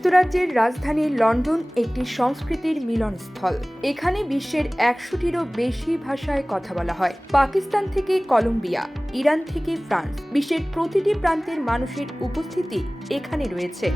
যুক্তরাজ্যের রাজধানী লন্ডন একটি সংস্কৃতির মিলনস্থল। এখানে বিশ্বের একশোটিরও বেশি ভাষায় কথা বলা হয়। পাকিস্তান থেকে কলম্বিয়া, ইরান থেকে ফ্রান্স। বিশ্বের প্রতিটি প্রান্তের মানুষের উপস্থিতি এখানে রয়েছে।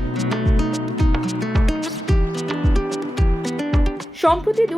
সম্প্রতি দু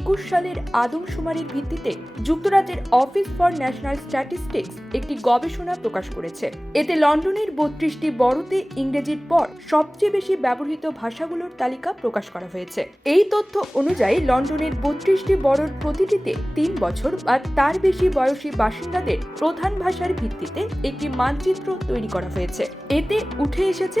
সালের আদমশুমারির ভিত্তিতে যুক্তরাজ্যের অফিস ফর ন্যাশনাল স্ট্যাটিস্টিক্স একটি গবেষণা প্রকাশ করেছে। এতে লন্ডনের বত্রিশটি বড়তে ইংরেজির পর সবচেয়ে বেশি ব্যবহৃত ভাষাগুলোর তালিকা প্রকাশ করা হয়েছে। এই তথ্য অনুযায়ী লন্ডনের বত্রিশটি বড়র প্রতিটিতে তিন বছর বা তার বেশি বয়সী বাসিন্দাদের প্রধান ভাষার ভিত্তিতে একটি মানচিত্র তৈরি করা হয়েছে। এতে উঠে এসেছে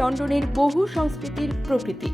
লন্ডনের বহু সংস্কৃতির প্রকৃতি।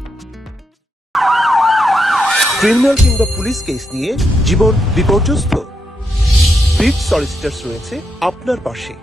ক্রিমিনাল কিংবা পুলিশ কেস নিয়ে জীবন বিপর্যস্ত। বিট সলিসিটার্স রয়েছে আপনার পাশে।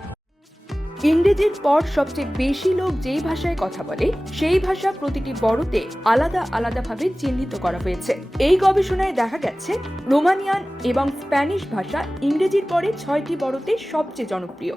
ইংরেজির পর সবচেয়ে বেশি লোক যেই ভাষায় কথা বলে, সেই ভাষা প্রতিটি বড়তে আলাদা আলাদাভাবে চিহ্নিত করা হয়েছে। এই গবেষণায় দেখা গেছে, রোমানিয়ান এবং স্প্যানিশ ভাষা ইংরেজির পরে ছয়টি বড়তে সবচেয়ে জনপ্রিয়।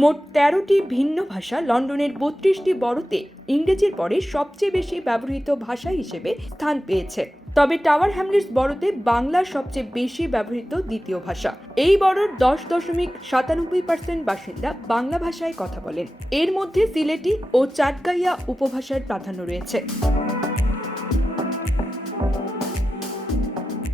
মোট তেরোটি ভিন্ন ভাষা লন্ডনের বত্রিশটি বড়তে ইংরেজির পরে সবচেয়ে বেশি ব্যবহৃত ভাষা হিসেবে স্থান পেয়েছে। তবে টাওয়ার হ্যামলেটস বড়তে বাংলা সবচেয়ে বেশি ব্যবহৃত দ্বিতীয় ভাষা। এই বড়র দশ দশমিক সাতানব্বই পার্সেন্ট বাসিন্দা বাংলা ভাষায় কথা বলেন। এর মধ্যে সিলেটি ও চাটগাইয়া উপভাষার প্রাধান্য রয়েছে।